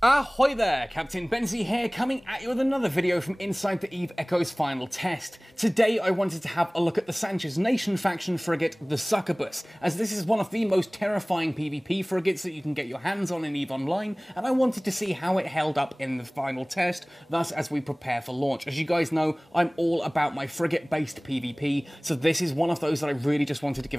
Ahoy there, Captain Benzie here, coming at you with another video from inside the Eve Echoes' final test. Today I wanted to have a look at the Sansha's Nation faction frigate, the Succubus, as this is one of the most terrifying PvP frigates that you can get your hands on in EVE Online, and I wanted to see how it held up in the final test, thus as we prepare for launch. As you guys know, I'm all about my frigate-based PvP, so this is one of those that I really just wanted to give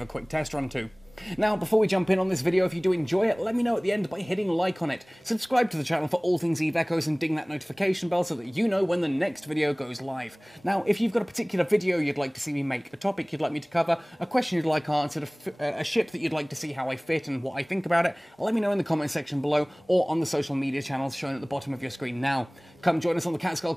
a quick test run to. Now, before we jump in on this video, if you do enjoy it, let me know at the end by hitting like on it. Subscribe to the channel for all things Eve Echoes and ding that notification bell so that you know when the next video goes live. Now, if you've got a particular video you'd like to see me make, a topic you'd like me to cover, a question you'd like answered, a, ship that you'd like to see how I fit and what I think about it, let me know in the comment section below or on the social media channels shown at the bottom of your screen now. Come join us on the Catskull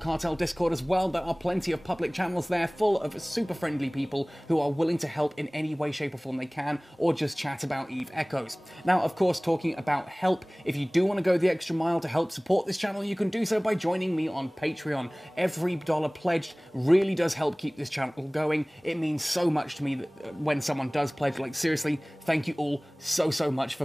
Cartel Discord as well. There are plenty of public channels there full of super friendly people who are willing to help in any way, shape or form they can, or just chat about Eve Echoes. Now, of course, talking about help, if you do want to go the extra mile to help support this channel, you can do so by joining me on Patreon. Every dollar pledged really does help keep this channel going. It means so much to me that uh, when someone does pledge. Like, seriously, thank you all so, so much for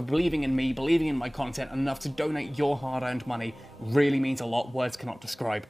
believing in me, believing in my content enough to donate your hard-earned money. Really means a lot. Words cannot describe.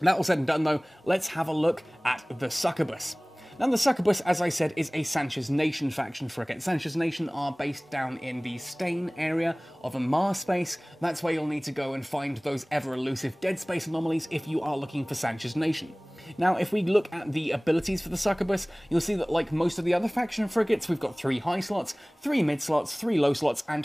That all said and done though, let's have a look at the Succubus. Now the Succubus, as I said, is a Sansha's Nation faction frigate. Sansha's Nation are based down in the Stain area of Amarr space. That's where you'll need to go and find those ever-elusive dead space anomalies if you are looking for Sansha's Nation. Now, if we look at the abilities for the Succubus, you'll see that like most of the other faction frigates, we've got three high slots, three mid slots, three low slots, and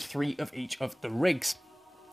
three of each of the rigs.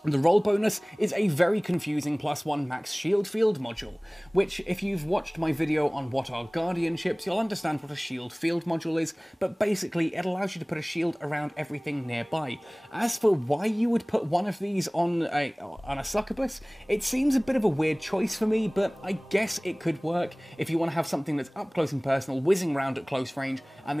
The role bonus is a very confusing plus one max shield field module, which if you've watched my video on what are guardianships, you'll understand what a shield field module is, but basically it allows you to put a shield around everything nearby. As for why you would put one of these on a, on a succubus, it seems a bit of a weird choice for me, but I guess it could work if you want to have something that's up close and personal, whizzing around at close range, and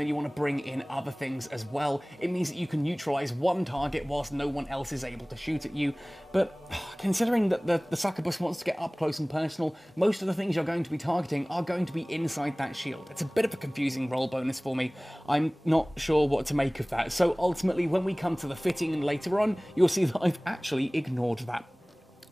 then you want to bring in other things as well. It means that you can neutralize one target whilst no one else is able to shoot at you, but considering that the, the succubus wants to get up close and personal, most of the things you're going to be targeting are going to be inside that shield. It's a bit of a confusing role bonus for me. I'm not sure what to make of that. So ultimately, when we come to the fitting and later on, you'll see that I've actually ignored that.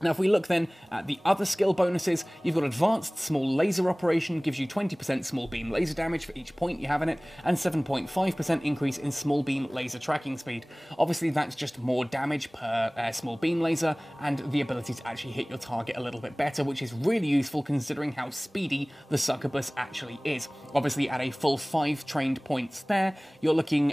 Now if we look then at the other skill bonuses, you've got Advanced Small Laser Operation, gives you 20% small beam laser damage for each point you have in it, and 7.5% increase in small beam laser tracking speed. Obviously that's just more damage per uh, small beam laser, and the ability to actually hit your target a little bit better, which is really useful considering how speedy the Succubus actually is. Obviously at a full 5 trained points there, you're looking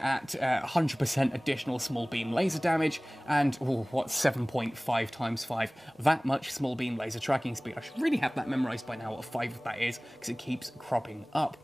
at 100% uh, additional small beam laser damage, and ooh, what, 7.5 times 5 that much small beam laser tracking speed. I should really have that memorized by now what a 5 that is, because it keeps cropping up.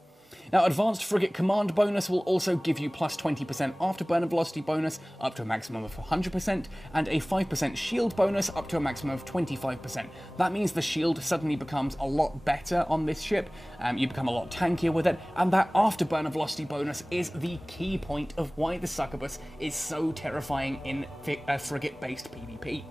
Now, Advanced Frigate Command bonus will also give you plus 20% afterburner velocity bonus up to a maximum of 100%, and a 5% shield bonus up to a maximum of 25%. That means the shield suddenly becomes a lot better on this ship, um, you become a lot tankier with it, and that afterburner velocity bonus is the key point of why the Succubus is so terrifying in uh, frigate-based PvP.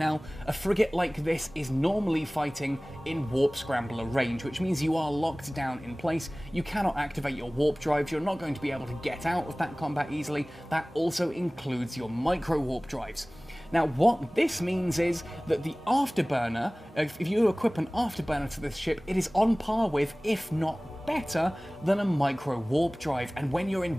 Now, a frigate like this is normally fighting in warp scrambler range, which means you are locked down in place, you cannot activate your warp drives, you're not going to be able to get out of that combat easily, that also includes your micro warp drives. Now, what this means is that the afterburner, if you equip an afterburner to this ship, it is on par with, if not better than a micro warp drive, and when you're in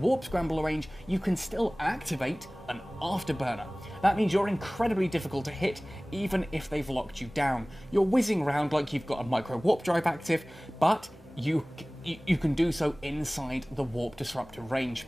warp scramble range, you can still activate an afterburner. That means you're incredibly difficult to hit, even if they've locked you down. You're whizzing around like you've got a micro warp drive active, but you, you can do so inside the warp disruptor range.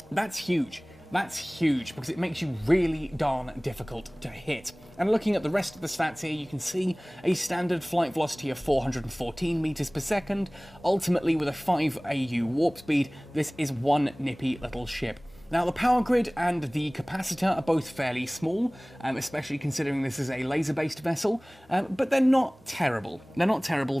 That's huge. That's huge because it makes you really darn difficult to hit. And looking at the rest of the stats here, you can see a standard flight velocity of 414 meters per second. Ultimately, with a 5 AU warp speed, this is one nippy little ship. Now the power grid and the capacitor are both fairly small, um, especially considering this is a laser-based vessel, um, but they're not terrible. They're not terrible,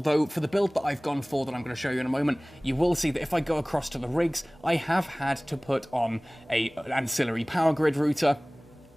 though for the build that I've gone for that I'm going to show you in a moment, you will see that if I go across to the rigs, I have had to put on a, an ancillary power grid router,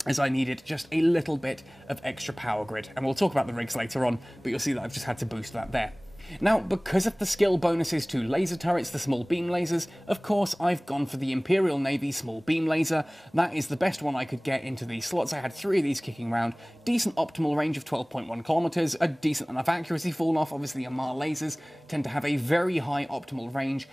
as I needed just a little bit of extra power grid. And we'll talk about the rigs later on, but you'll see that I've just had to boost that there. Now, because of the skill bonuses to laser turrets, the small beam lasers, of course I've gone for the Imperial Navy small beam laser. That is the best one I could get into these slots. I had three of these kicking around. Decent optimal range of 12.1 kilometers, a decent enough accuracy fall off. Obviously, Amarr lasers tend to have a very high optimal range,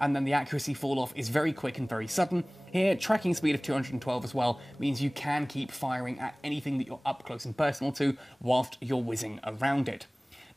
and then the accuracy fall off is very quick and very sudden. Here, tracking speed of 212 as well means you can keep firing at anything that you're up close and personal to whilst you're whizzing around it.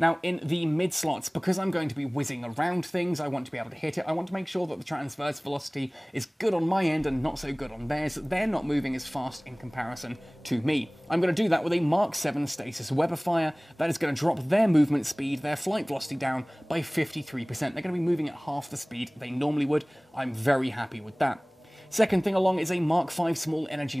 Now, in the mid slots, because I'm going to be whizzing around things, I want to be able to hit it, I want to make sure that the transverse velocity is good on my end and not so good on theirs, that they're not moving as fast in comparison to me. I'm going to do that with a Mark 7 Stasis Webifier. That is going to drop their movement speed, their flight velocity down by 53%. They're going to be moving at half the speed they normally would. I'm very happy with that. Second thing along is a Mark V Small Energy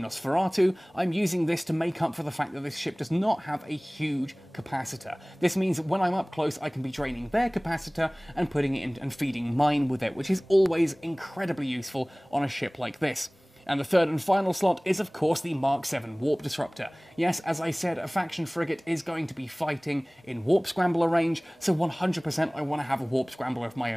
Nosferatu. I'm using this to make up for the fact that this ship does not have a huge capacitor. This means that when I'm up close, I can be draining their capacitor and putting it in and feeding mine with it, which is always incredibly useful on a ship like this. And the third and final slot is of course the Mark 7 Warp Disruptor. Yes, as I said, a faction frigate is going to be fighting in Warp Scrambler range, so 100% I want to have a Warp Scrambler of my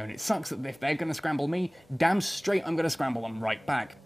own. It sucks that if they're going to scramble me, damn straight I'm going to scramble them right back.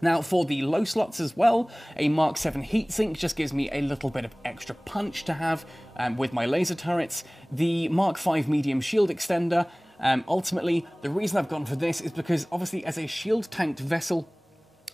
Now for the low slots as well, a Mark 7 heatsink just gives me a little bit of extra punch to have um, with my laser turrets. The Mark 5 medium shield extender, um, ultimately the reason I've gone for this is because obviously as a shield tanked vessel,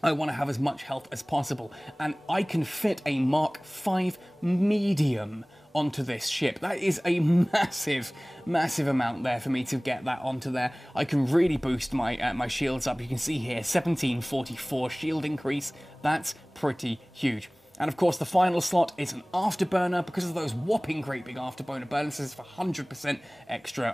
I want to have as much health as possible, and I can fit a Mark 5 medium onto this ship. That is a massive, massive amount there for me to get that onto there. I can really boost my uh, my shields up. You can see here, 1744 shield increase. That's pretty huge. And of course, the final slot is an afterburner because of those whopping great big afterburner bonuses for 100% extra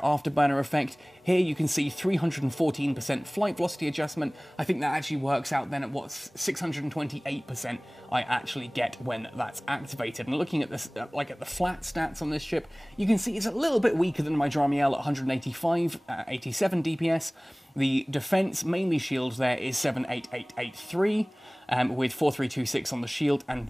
afterburner effect. Here you can see 314% flight velocity adjustment. I think that actually works out then at what 628% I actually get when that's activated. And looking at this, uh, like at the flat stats on this ship, you can see it's a little bit weaker than my Dramiel at 185, uh, 87 DPS. The defense, mainly shield there, is 78883 um, with 4326 on the shield and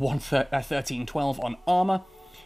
1312 uh, on armor.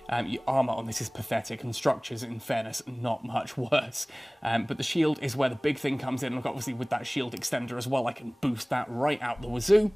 Um, your armor on this is pathetic, and structures, in fairness, not much worse. Um, but the shield is where the big thing comes in. Obviously, with that shield extender as well, I can boost that right out the wazoo.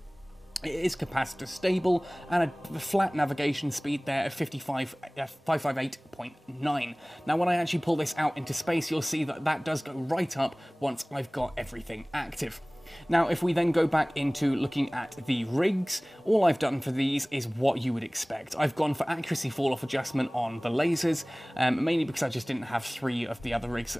It is capacitor stable and a flat navigation speed there of 55, uh, 558.9. Now when I actually pull this out into space you'll see that that does go right up once I've got everything active. Now, if we then go back into looking at the rigs, all I've done for these is what you would expect. I've gone for accuracy fall-off adjustment on the lasers, um, mainly because I just didn't have three of the other rigs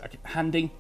handy.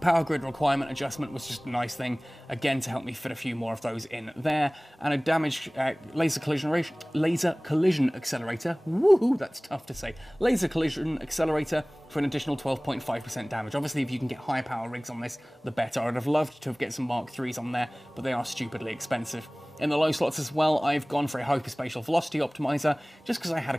Power grid requirement adjustment was just a nice thing, again to help me fit a few more of those in there. And a damage uh, laser collision laser collision accelerator. Woohoo, that's tough to say. Laser collision accelerator for an additional 12.5% damage. Obviously, if you can get high power rigs on this, the better. I'd have loved to have get some Mark 3s on there, but they are stupidly expensive. In the low slots as well, I've gone for a hyperspatial velocity optimizer, just because I had a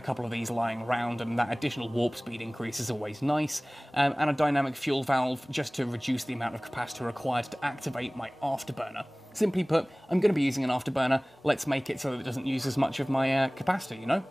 couple of these lying around, and that additional warp speed increase is always nice, um, and a dynamic fuel valve just to reduce the amount of capacitor required to activate my afterburner. Simply put, I'm going to be using an afterburner, let's make it so that it doesn't use as much of my uh, capacitor, you know?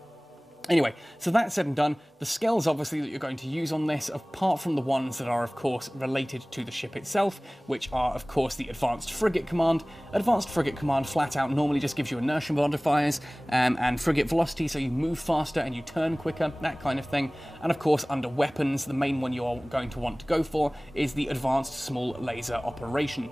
Anyway, so that said and done, the skills obviously that you're going to use on this, apart from the ones that are of course related to the ship itself, which are of course the Advanced Frigate Command. Advanced Frigate Command flat out normally just gives you inertia modifiers um, and frigate velocity, so you move faster and you turn quicker, that kind of thing. And of course under weapons, the main one you're going to want to go for is the Advanced Small Laser Operation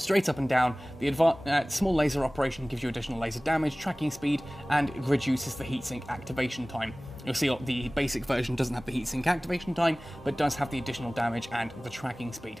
straight up and down. The uh, small laser operation gives you additional laser damage, tracking speed, and reduces the heatsink activation time. You'll see the basic version doesn't have the heatsink activation time, but does have the additional damage and the tracking speed.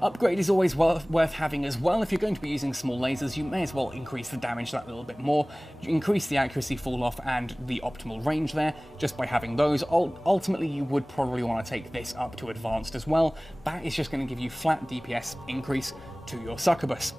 Upgrade is always worth, worth having as well. If you're going to be using small lasers, you may as well increase the damage that little bit more, increase the accuracy fall off and the optimal range there, just by having those. Ultimately, you would probably want to take this up to advanced as well. That is just going to give you flat DPS increase to your succubus.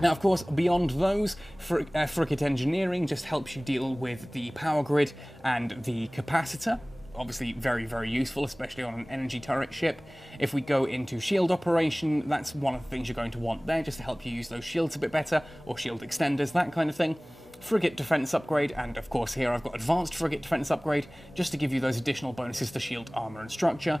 Now, of course, beyond those, Fr uh, Frigate Engineering just helps you deal with the power grid and the capacitor. Obviously, very, very useful, especially on an energy turret ship. If we go into shield operation, that's one of the things you're going to want there, just to help you use those shields a bit better, or shield extenders, that kind of thing. frigate defense upgrade, and of course here I've got advanced frigate defense upgrade, just to give you those additional bonuses to shield armor and structure.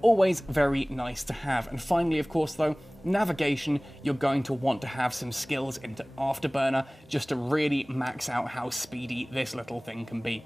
Always very nice to have. And finally, of course, though, navigation, you're going to want to have some skills into Afterburner just to really max out how speedy this little thing can be.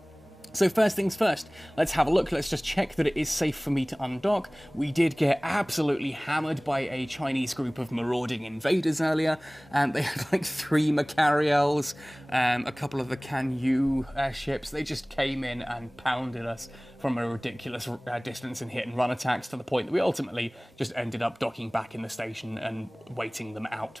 So first things first, let's have a look. Let's just check that it is safe for me to undock. We did get absolutely hammered by a Chinese group of marauding invaders earlier. and they had like three Machariels, um, a couple of the Kan-Yu uh, ships. They just came in and pounded us from a ridiculous uh, distance and hit and run attacks to the point that we ultimately just ended up docking back in the station and waiting them out.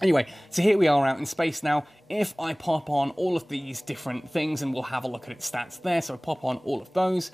Anyway, so here we are out in space now. If I pop on all of these different things, and we'll have a look at its stats there, so I pop on all of those,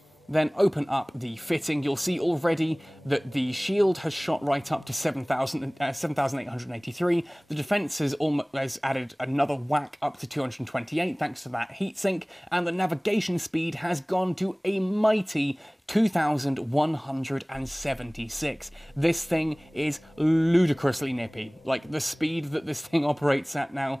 then open up the fitting, you'll see already that the shield has shot right up to 7,883. Uh, the defense has, has added another whack up to 228 thanks to that heatsink, and the navigation speed has gone to a mighty 2,176. This thing is ludicrously nippy. Like, the speed that this thing operates at now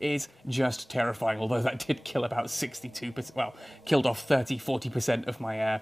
is just terrifying, although that did kill about 62%, well, killed off 30, 40% of my, uh,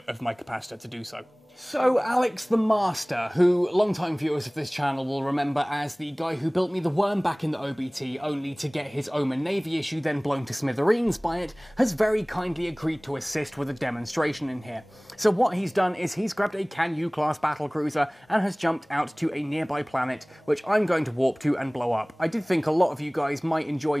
of my capacitor to do so. So, Alex the Master, who long-time viewers of this channel will remember as the guy who built me the worm back in the OBT, only to get his Omen Navy issue then blown to smithereens by it, has very kindly agreed to assist with a demonstration in here. So what he's done is he's grabbed a Kan-Yu class battlecruiser and has jumped out to a nearby planet, which I'm going to warp to and blow up. I did think a lot of you guys might enjoy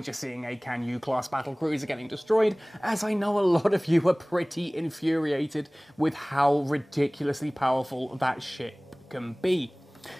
just seeing a Kan-Yu class battlecruiser getting destroyed, as I know a lot of you are pretty infuriated with how ridiculously powerful that ship can be.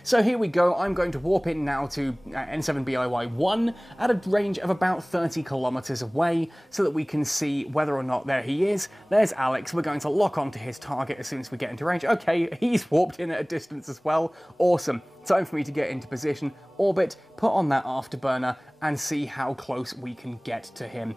So here we go, I'm going to warp in now to uh, N7BIY-1 at a range of about 30 kilometers away so that we can see whether or not there he is. There's Alex, we're going to lock onto his target as soon as we get into range. Okay, he's warped in at a distance as well, awesome. Time for me to get into position, orbit, put on that afterburner and see how close we can get to him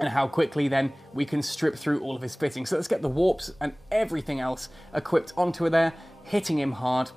and how quickly then we can strip through all of his fittings. So let's get the warps and everything else equipped onto it there, hitting him hard,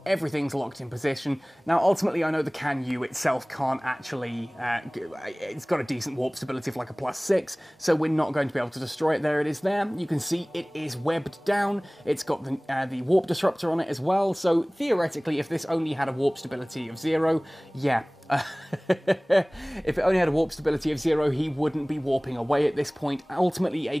everything's locked in position. Now, ultimately, I know the Kan-Yu itself can't actually, uh, it's got a decent warp stability of like a plus six, so we're not going to be able to destroy it. There it is there. You can see it is webbed down. It's got the, uh, the warp disruptor on it as well, so theoretically, if this only had a warp stability of zero, yeah, if it only had a warp stability of zero, he wouldn't be warping away at this point. Ultimately, a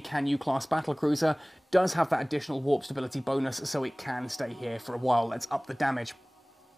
Kan-Yu class battlecruiser does have that additional warp stability bonus, so it can stay here for a while. Let's up the damage.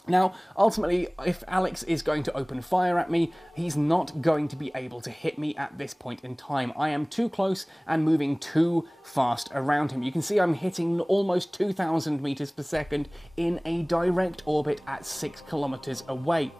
Now, ultimately, if Alex is going to open fire at me, he's not going to be able to hit me at this point in time. I am too close and moving too fast around him. You can see I'm hitting almost 2,000 meters per second in a direct orbit at 6 kilometers away.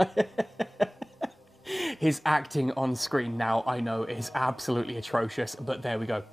His acting on screen now, I know, is absolutely atrocious, but there we go.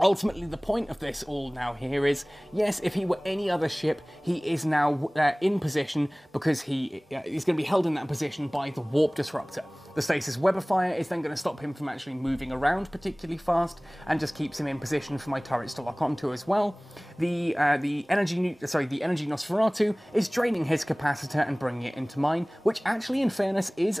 Ultimately, the point of this all now here is, yes, if he were any other ship, he is now uh, in position because he uh, is going to be held in that position by the warp disruptor. The stasis webifier is then going to stop him from actually moving around particularly fast and just keeps him in position for my turrets to lock onto as well. The uh, the energy sorry the energy Nosferatu is draining his capacitor and bringing it into mine, which actually, in fairness, is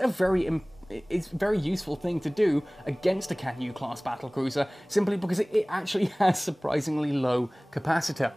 a very important it's a very useful thing to do against a Kan-Yu class battlecruiser, simply because it, actually has surprisingly low capacitor.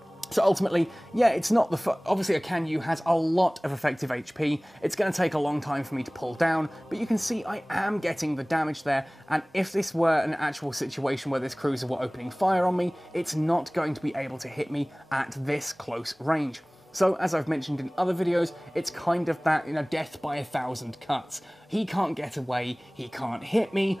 So ultimately, yeah, it's not the... Obviously, a Kan-Yu has a lot of effective HP. It's going to take a long time for me to pull down, but you can see I am getting the damage there, and if this were an actual situation where this cruiser were opening fire on me, it's not going to be able to hit me at this close range. So, as I've mentioned in other videos, it's kind of that, you know, death by a thousand cuts. He can't get away, he can't hit me,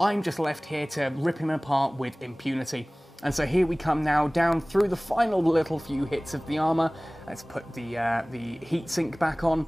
I'm just left here to rip him apart with impunity. And so here we come now down through the final little few hits of the armor. Let's put the, uh, the heatsink back on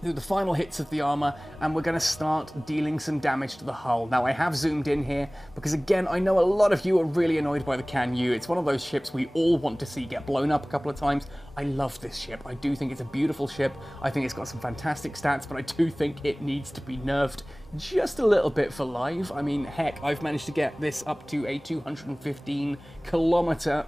through the final hits of the armor, and we're going to start dealing some damage to the hull. Now, I have zoomed in here, because again, I know a lot of you are really annoyed by the Kan-Yu. It's one of those ships we all want to see get blown up a couple of times. I love this ship. I do think it's a beautiful ship. I think it's got some fantastic stats, but I do think it needs to be nerfed just a little bit for live. I mean, heck, I've managed to get this up to a 215 kilometer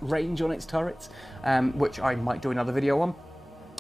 range on its turrets, um, which I might do another video on.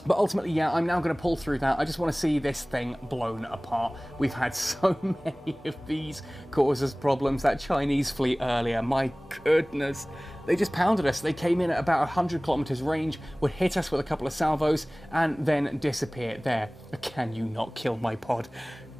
But ultimately, yeah, I'm now going to pull through that. I just want to see this thing blown apart. We've had so many of these cause us problems. That Chinese fleet earlier, my goodness. They just pounded us. They came in at about 100 kilometers range, would hit us with a couple of salvos, and then disappear there. Can you not kill my pod?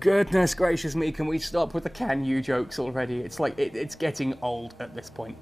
Goodness gracious me, can we stop with the can you jokes already? It's like, it, it's getting old at this point.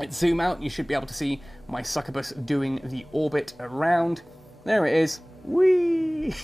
Let's zoom out, you should be able to see my succubus doing the orbit around. There it is. Whee!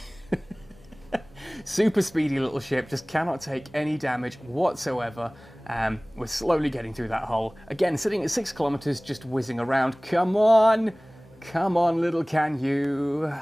Super speedy little ship, just cannot take any damage whatsoever. Um, we're slowly getting through that hole. Again, sitting at six kilometers, just whizzing around. Come on! Come on, little can you?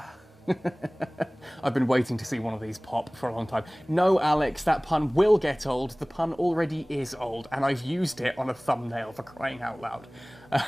I've been waiting to see one of these pop for a long time. No, Alex, that pun will get old. The pun already is old, and I've used it on a thumbnail for crying out loud.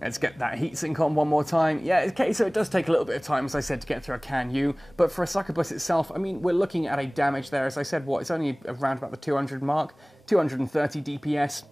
Let's get that heatsink on one more time. Yeah, okay, so it does take a little bit of time, as I said, to get through a Kan-Yu, but for a succubus itself, I mean, we're looking at a damage there, as I said, what, it's only around about the 200 mark, 230 DPS.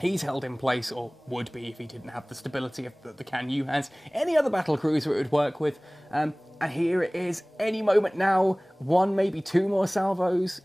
He's held in place, or would be if he didn't have the stability of the, the Kan-Yu has. Any other battle cruiser it would work with. Um, and here it is, any moment now, one, maybe two more salvos,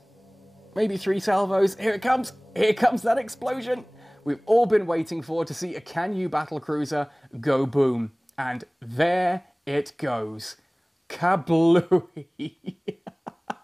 maybe three salvos. Here it comes, here comes that explosion we've all been waiting for to see a Kan-Yu battle cruiser go boom. And there it goes. Kablooey.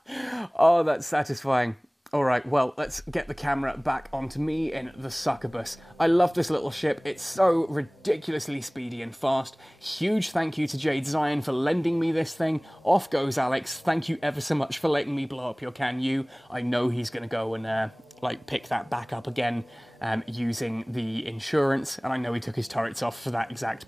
oh, that's satisfying. All right, well, let's get the camera back onto me in the succubus. I love this little ship. It's so ridiculously speedy and fast. Huge thank you to Jade Zion for lending me this thing. Off goes Alex. Thank you ever so much for letting me blow up your Kan-Yu. I know he's going to go and uh, like pick that back up again um, using the insurance, and I know he took his turrets off for that exact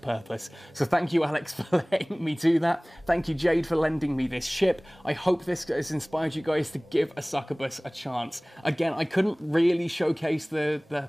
purpose. So thank you, Alex, for letting me do that. Thank you, Jade, for lending me this ship. I hope this has inspired you guys to give a succubus a chance. Again, I couldn't really showcase the the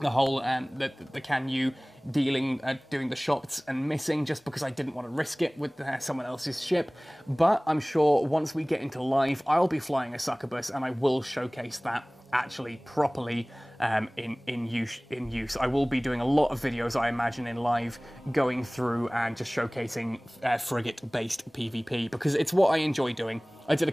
the whole um, the, the can you dealing uh, doing the shots and missing just because I didn't want to risk it with uh, someone else's ship but I'm sure once we get into live I'll be flying a succubus and I will showcase that actually properly um, in, in, use, in use. I will be doing a lot of videos, I imagine, in live, going through and just showcasing uh, frigate-based PvP, because it's what I enjoy doing. I did a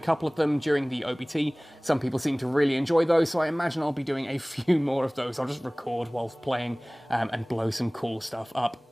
couple of them during the OBT. Some people seem to really enjoy those, so I imagine I'll be doing a few more of those. I'll just record whilst playing um, and blow some cool stuff up.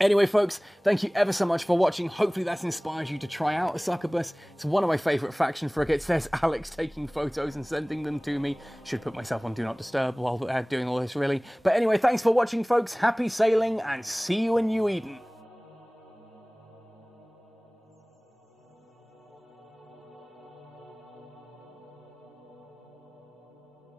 Anyway, folks, thank you ever so much for watching. Hopefully that's inspired you to try out a succubus. It's one of my favourite faction frigates. There's Alex taking photos and sending them to me. Should put myself on Do Not Disturb while doing all this, really. But anyway, thanks for watching, folks. Happy sailing, and see you in New Eden.